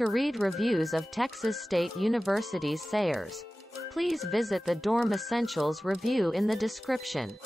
To read reviews of Texas State University's Sayers, please visit the Dorm Essentials review in the description.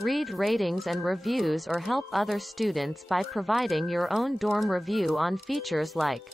Read ratings and reviews or help other students by providing your own dorm review on features like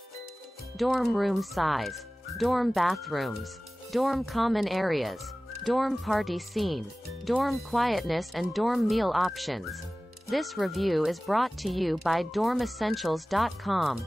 dorm room size, dorm bathrooms, dorm common areas, dorm party scene, dorm quietness and dorm meal options. This review is brought to you by dormessentials.com,